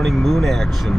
morning moon action.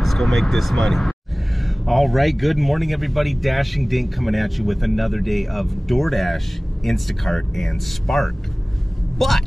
Let's go make this money. All right, good morning everybody. Dashing Dink coming at you with another day of DoorDash, Instacart, and Spark. But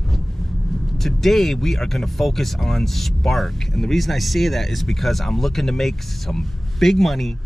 today we are gonna focus on Spark. And the reason I say that is because I'm looking to make some big money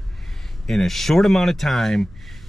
in a short amount of time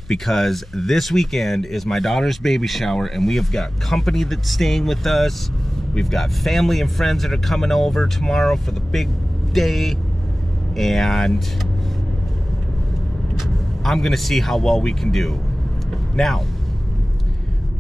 because this weekend is my daughter's baby shower and we have got company that's staying with us. We've got family and friends that are coming over tomorrow for the big day. And I'm gonna see how well we can do. Now,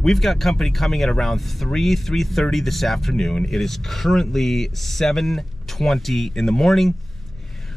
we've got company coming at around 3, 3.30 this afternoon. It is currently 7.20 in the morning.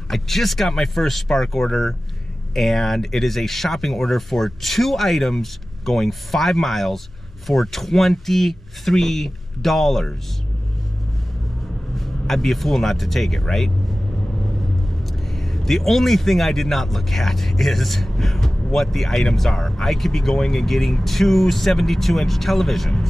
I just got my first Spark order and it is a shopping order for two items going five miles for $23. I'd be a fool not to take it, right? The only thing I did not look at is what the items are. I could be going and getting two 72 inch televisions.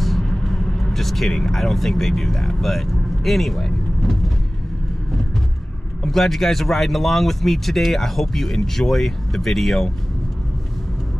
Just kidding, I don't think they do that, but anyway. I'm glad you guys are riding along with me today. I hope you enjoy the video.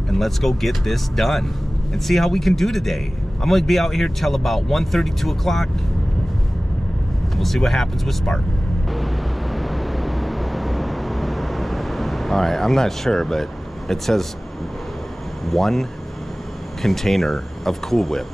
And let's go get this done and see how we can do today. I'm gonna be out here till about 1.32 o'clock. We'll see what happens with Spark. All right, I'm not sure, but it says one container of Cool Whip,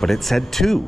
but it said two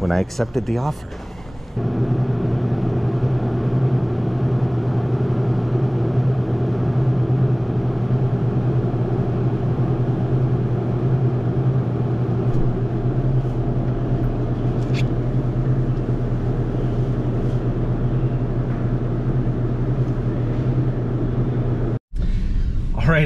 when I accepted the offer.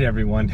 All right, everyone.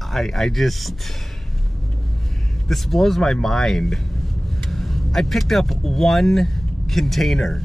I I just this blows my mind. I picked up one container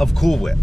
of Cool Whip.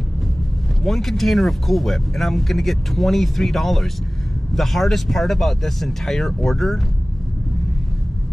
One container of Cool Whip, and I'm gonna get $23. The hardest part about this entire order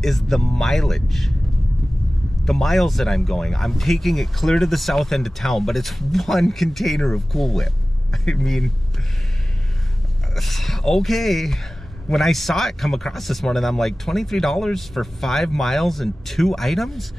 is the mileage. The miles that I'm going. I'm taking it clear to the south end of town, but it's one container of Cool Whip. I mean, okay when I saw it come across this morning, I'm like, $23 for five miles and two items?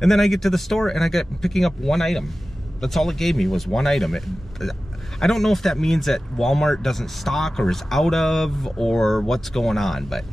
And then I get to the store and I get picking up one item. That's all it gave me was one item. It, I don't know if that means that Walmart doesn't stock or is out of or what's going on, but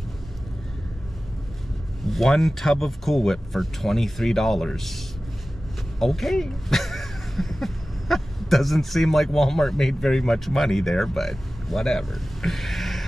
one tub of Cool Whip for $23. Okay. doesn't seem like Walmart made very much money there, but whatever.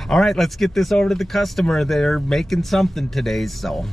All right, let's get this over to the customer. They're making something today, so.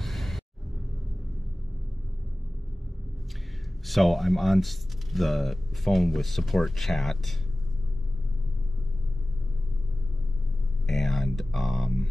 So I'm on the phone with support chat. And um,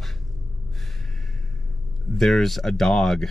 there's a dog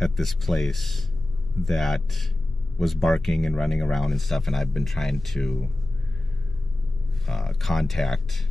at this place that was barking and running around and stuff. And I've been trying to uh, contact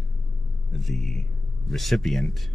the recipient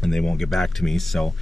and they won't get back to me so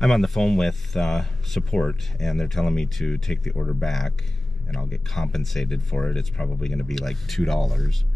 I'm on the phone with uh, support and they're telling me to take the order back and I'll get compensated for it it's probably going to be like two dollars uh,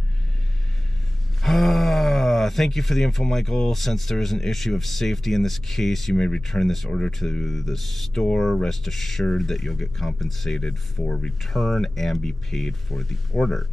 thank you for the info Michael since there is an issue of safety in this case you may return this order to the store rest assured that you'll get compensated for return and be paid for the order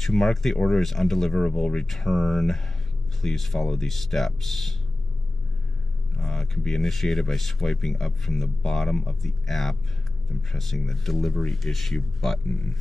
to mark the order as undeliverable return, please follow these steps. Uh, can be initiated by swiping up from the bottom of the app, then pressing the delivery issue button.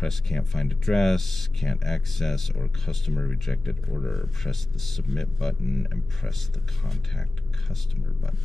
Press can't find address, can't access, or customer rejected order. Press the submit button and press the contact customer button.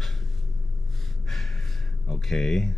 okay,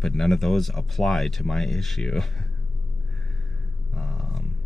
but none of those apply to my issue. um,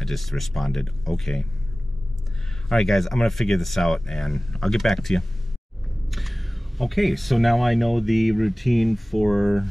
I just responded, okay. All right, guys, I'm to figure this out and I'll get back to you. Okay, so now I know the routine for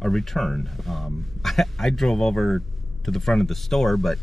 a return. Um, I, I drove over to the front of the store, but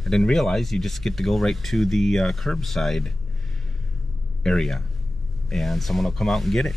I didn't realize you just get to go right to the uh, curbside area and someone will come out and get it.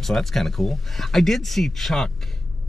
So that's kind of cool. I did see Chuck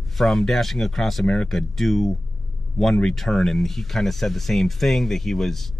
from Dashing Across America do one return and he kind of said the same thing that he was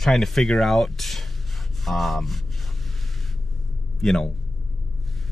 trying to figure out um, you know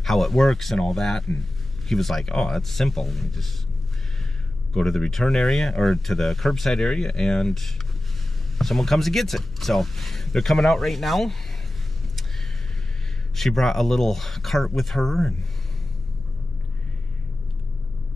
how it works and all that and he was like oh that's simple. You just go to the return area or to the curbside area and someone comes and gets it. So they're coming out right now. She brought a little cart with her and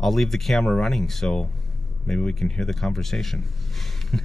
I'll leave the camera running so maybe we can hear the conversation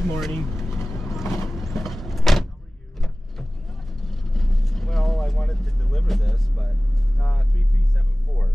Good morning. How are you? Well, I wanted to deliver this, but uh, 3374.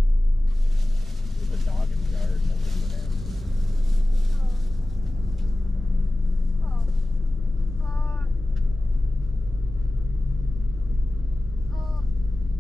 There's a dog in the yard. Nothing but it. Oh. Uh, uh,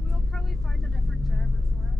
we'll probably find a different driver for it.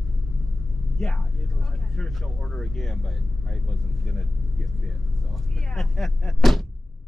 Yeah, it'll, I'm sure she'll order again, but I wasn't gonna get fit, so. Yeah.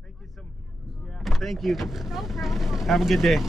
Thank you so much. Yeah. Thank you. No. Have a good day.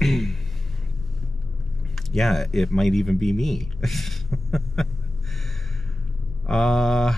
yeah, it might even be me. uh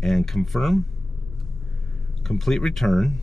and confirm complete return.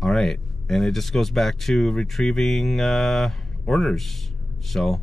All right, and it just goes back to retrieving uh orders. So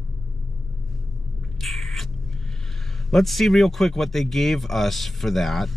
Let's see real quick what they gave us for that.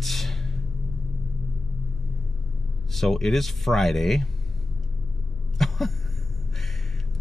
So it is Friday.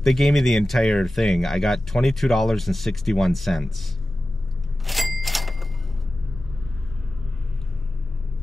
they gave me the entire thing. I got $22.61.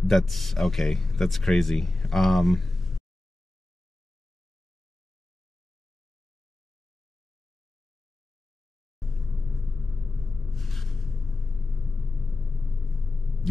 That's okay. That's crazy. Um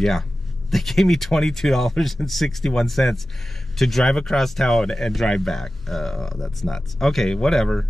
Yeah. They gave me $22.61 to drive across town and drive back. Uh, that's nuts. Okay, whatever.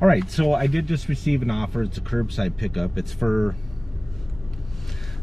All right, so I did just receive an offer. It's a curbside pickup. It's for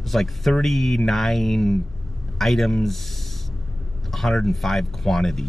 it's like 39 items, 105 quantity.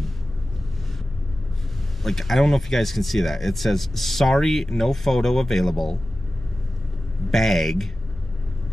Like I don't know if you guys can see that. It says sorry, no photo available bag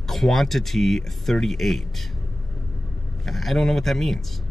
quantity 38 i don't know what that means.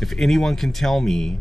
If anyone can tell me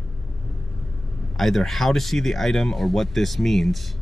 either how to see the item or what this means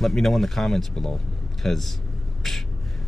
let me know in the comments below because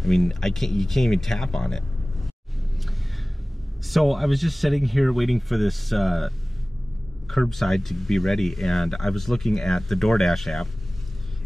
i mean i can't you can't even tap on it. So i was just sitting here waiting for this uh curbside to be ready and i was looking at the doordash app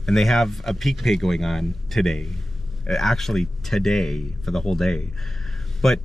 and they have a peak pay going on today actually today for the whole day but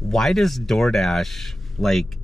why does DoorDash like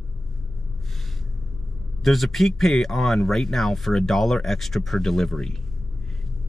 there's a peak pay on right now for a dollar extra per delivery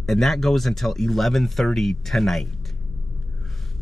and that goes until 11:30 tonight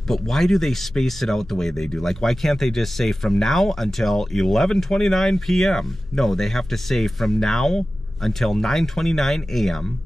but why do they space it out the way they do like why can't they just say from now until 11:29 p.m. no they have to say from now until 9:29 a.m.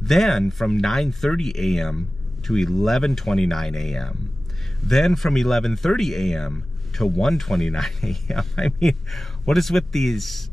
then from 9:30 a.m. to 11:29 a.m. Then from 11:30 a.m. to 1:29 a.m. I mean, what is with these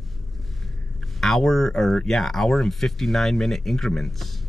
hour or yeah, hour and 59 minute increments?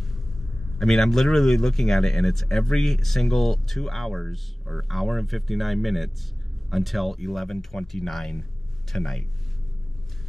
I mean, I'm literally looking at it and it's every single 2 hours or hour and 59 minutes until 11:29 tonight.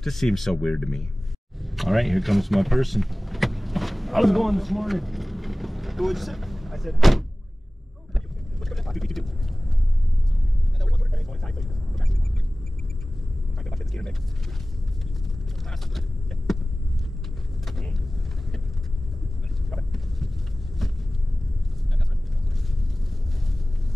Just seems so weird to me. All right, here comes my person. I was going this morning. What said,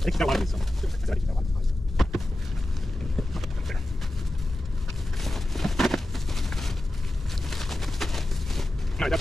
I think got one of these. I think you got one of these.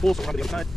Alright, that's full, so we're on to the other side.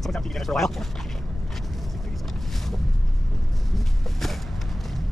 Sometimes you can for a while.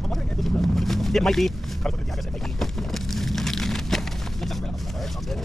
I'm wondering if this is the- It might be. I was looking at the address, it might be. Alright, sounds good.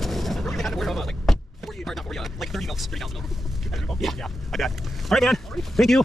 Yeah, yeah, I bet. All right, man. Thank you.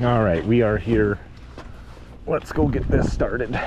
All right, we are here. Let's go get this started.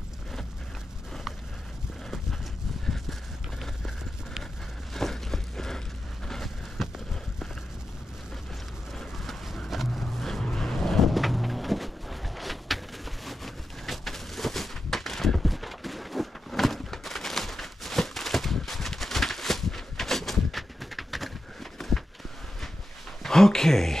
Okay.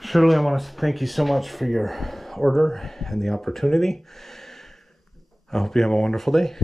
Shirley, I want to thank you so much for your order and the opportunity. I hope you have a wonderful day.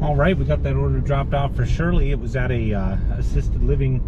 All right, we got that order dropped off for Shirley. It was at a uh, assisted living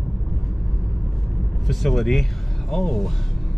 facility. Oh,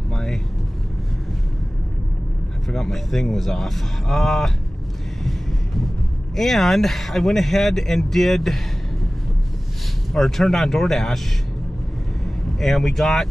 my forgot my thing was off. Uh, and I went ahead and did, or turned on DoorDash, and we got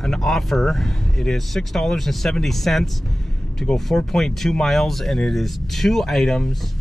an offer. It is $6.70 to go 4.2 miles, and it is two items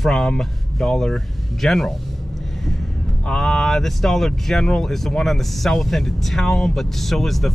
from Dollar General. Uh, this Dollar General is the one on the south end of town, but so is the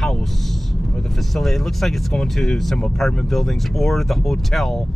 house or the facility. It looks like it's going to some apartment buildings or the hotel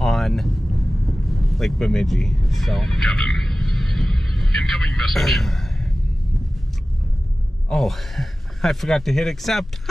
on Lake Bemidji. So, Captain, incoming message. oh, I forgot to hit accept.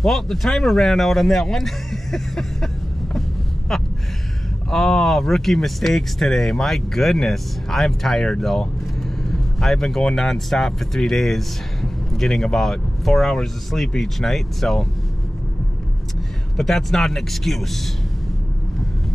Well, the timer ran out on that one. oh, rookie mistakes today. My goodness. I'm tired though. I've been going non-stop for three days, getting about four hours of sleep each night, so but that's not an excuse.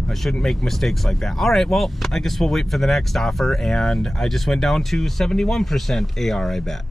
I shouldn't make mistakes like that. All right, well, I guess we'll wait for the next offer, and I just went down to 71% AR, I bet.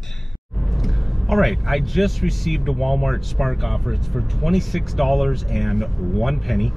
All right, I just received a Walmart Spark offer. It's for $26 and one penny.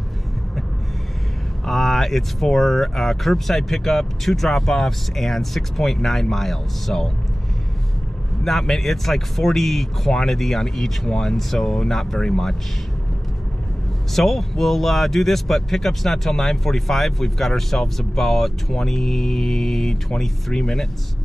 uh, it's for uh, curbside pickup, two drop-offs, and 6.9 miles. So not many. It's like 40 quantity on each one, so not very much. So we'll uh, do this, but pickup's not till 9:45. We've got ourselves about 20, 23 minutes.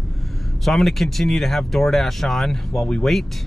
So I'm going to continue to have DoorDash on while we wait.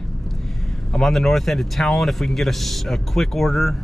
I'm on the north end of town. If we can get a quick order,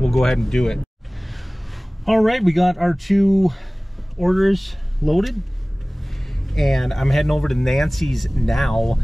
we'll go ahead and do it. All right, we got our two orders loaded, and I'm heading over to Nancy's now.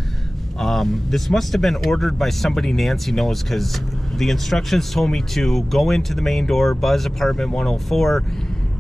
Um, this must have been ordered by somebody Nancy knows because the instructions told me to go into the main door, buzz apartment 104,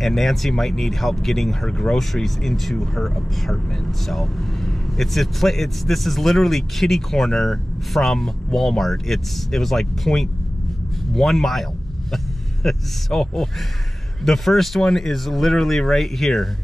and Nancy might need help getting her groceries into her apartment. So it's a pla it's this is literally kitty corner from Walmart. It's it was like point one mile. so the first one is literally right here.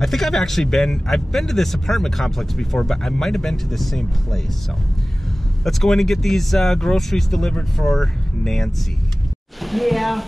I think I've actually been I've been to this apartment complex before, but I might have been to the same place. So let's go in and get these uh, groceries delivered for Nancy. Yeah.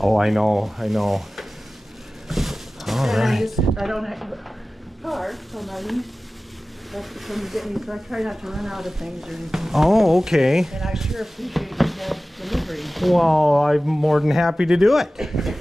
Oh, I know, I know. All And I just, I don't have a car, so my niece has to come get me, so I try not to run out of things or anything. Oh, okay. And I sure appreciate dad's delivery. Well, I'm more than happy to do it.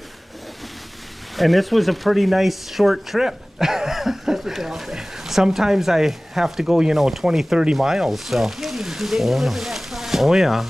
And this was a pretty nice short trip. That's what they all say. Sometimes I have to go, you know, 20, 30 miles, so. Kidding, do they deliver that car? Oh, yeah.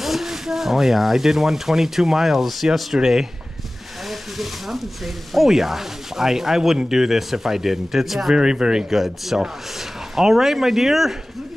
Oh my God, Oh, yeah. I did one 22 miles yesterday. I hope you get Oh, yeah. I, I wouldn't do this if I didn't. It's Yeah. very, very good. So, all right, my dear. Mm-hmm.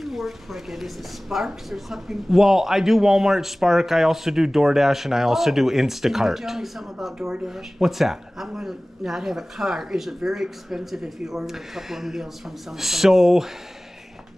Who do you work for again? Is it Sparks or something? Well, I do Walmart Spark. I also do DoorDash and I also Oh, do Can you Instacart. tell me something about DoorDash? What's that? I'm gonna not have a car. Is it very expensive if you order a couple of meals from someplace? So,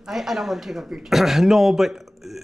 I, I don't wanna take up your time. no, but uh,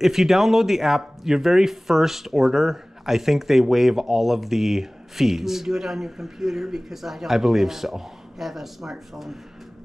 if you download the app, your very first order, I think they waive all of the fees. Can you do it on your computer? Because I don't. I believe have- so. Have a smartphone.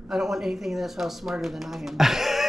I don't want anything in this house smarter than I am.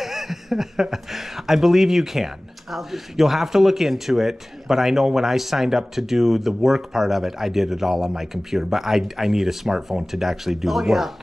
I believe you can. I'll just. You'll have to look into it, but I know when I signed up to do the work part of it, I did it all on my computer. But I, I need a smartphone to actually do Oh, the yeah. work.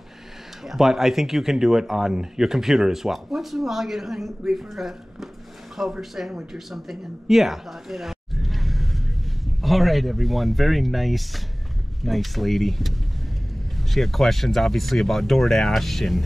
But I think you can do it on your computer as well. Once in a while, I get hungry for a clover sandwich or something, and Yeah. Thought, you know, All right, everyone. Very nice, nice lady. She had questions, obviously, about DoorDash, and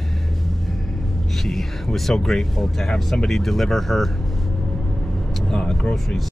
she was so grateful to have somebody deliver her uh, groceries.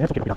It's okay.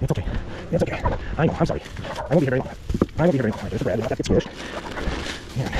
It's okay. It's okay. I know, I'm sorry. Won't be here very long. I won't be here very long. There's Brad. You'll have get squished. Yeah.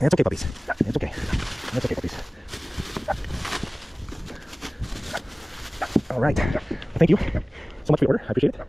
It's okay, puppies. It's okay. It's okay, puppies. All right. Thank you so much for your order. I appreciate it.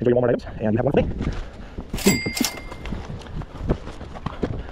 Enjoy your Walmart items, and you have a wonderful day.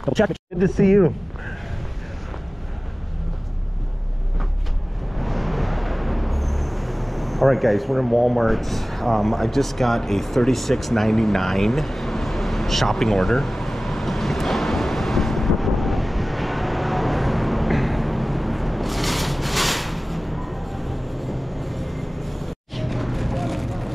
Double check. Good to see you. All right, guys, we're in Walmart. Um, I just got a $36.99 shopping order.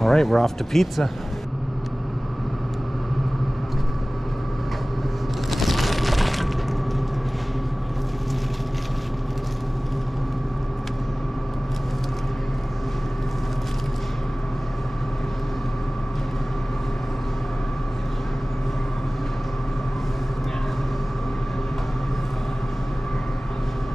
All right, we're off to pizza.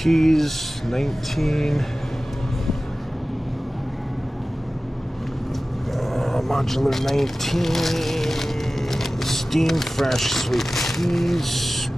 Peas, 19. Uh, modular 19. Steam fresh sweet peas.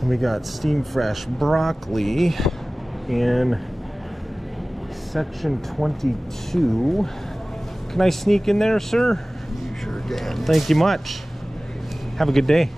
And we got steam fresh broccoli in section 22. Can I sneak in there, sir? You sure can. Thank you much. Have a good day.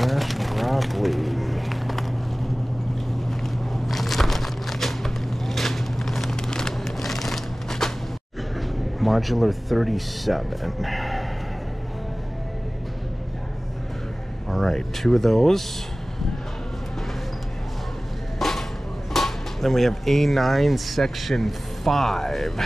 Fresh broccoli. Modular 37. All right, two of those. Then we have A9 section 5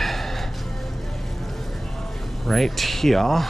right here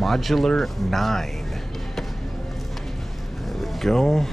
modular 9 there we go.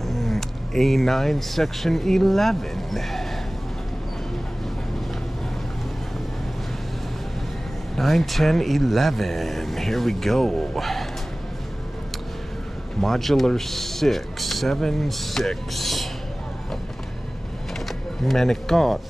Mm, a9 section 11 9 10 11 here we go. Modular 6 7 6 manicot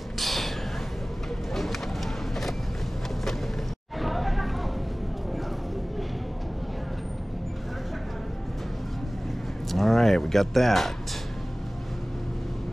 All right, we got that.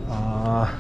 Uh,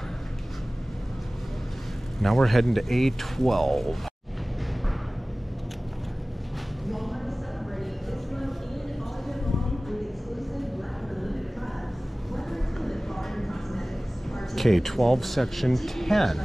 now we're heading to A12. Okay, 12 section 10.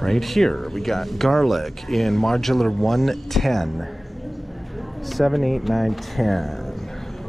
Right here, we got garlic in modular 110. 7, 8, 9, 10.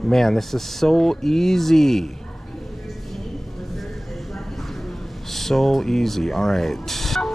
Man, this is so easy. So easy. All right.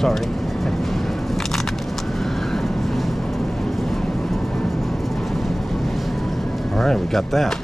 Sorry. All right, we got that.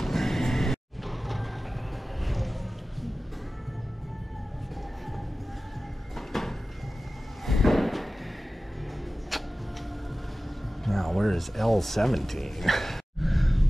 Now, where is L17?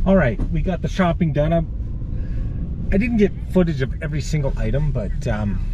All right, we got the shopping done. I, I didn't get footage of every single item, but um,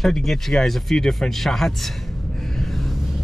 tried to get you guys a few different shots.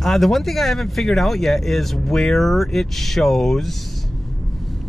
Uh, the one thing I haven't figured out yet is where it shows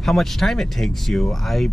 how much time it takes you. I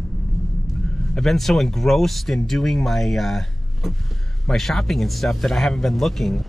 I've been so engrossed in doing my uh, my shopping and stuff that I haven't been looking.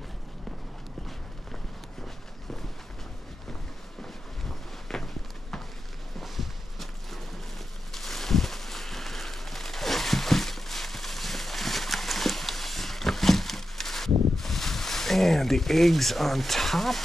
And the eggs on top.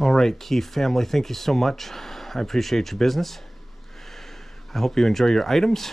All right, Keith family, thank you so much. I appreciate your business. I hope you enjoy your items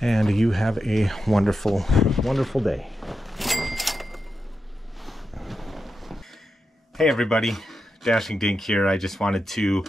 and you have a wonderful, wonderful day. Hey everybody, Dashing Dink here. I just wanted to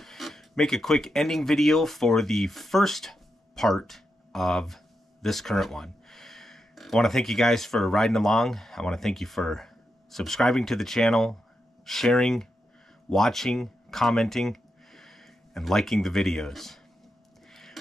make a quick ending video for the first part of this current one. I want to thank you guys for riding along. I want to thank you for subscribing to the channel, sharing, watching, commenting, and liking the videos.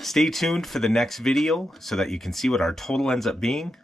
Stay tuned for the next video so that you can see what our total ends up being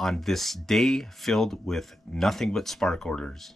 on this day filled with nothing but spark orders.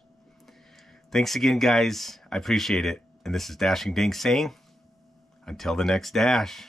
Thanks again, guys. I appreciate it. And this is Dashing Dink saying, until the next dash.